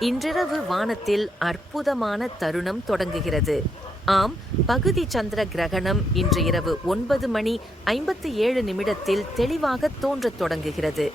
இன்றிரவு வானத்தில் அற்புதமான தருணம் தொடங்குகிறது. ஆம் பகுதி சந்திர கிரகணம் இன்று இரவு ஒன்பது மணி ஐம்பத்தி ஏழு நிமிடத்தில் தெளிவாக தோன்றத் தொடங்குகிறது.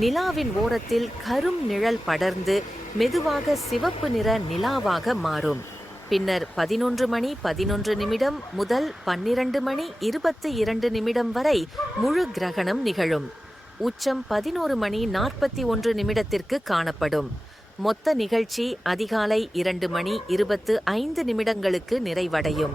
நிலாவின் ஓரத்தில் கரும் நிழல் படர்ந்து மெதுவாக சிவப்பு நிற நிலாவாக மாறும். பின்னர் பதினொன்று மணி பதினொன்று நிமிடம் முதல் பன்னிரண்டு மணி இருபத்தி இரண்டு நிமிடம் வரை முழு கிரகணம் நிகழும். உச்சம் பதினோரு மணி நாற்பத்தி ஒன்று நிமிடத்திற்கு காணப்படும். மொத்த நிகழ்ச்சி அதிகாலை இரண்டு மணி இருபத்து ஐந்து நிமிடங்களுக்கு நிறைவடையும்.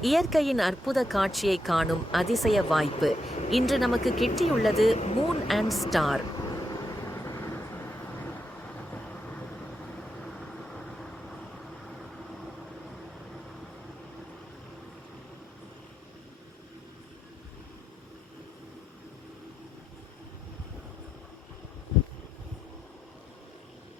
இயற்கையின் அற்புத காட்சியை காணும் அதிசய வாய்ப்பு. இன்று நமக்கு கிட்டியுள்ளது மூன் அண்ட் ஸ்டார்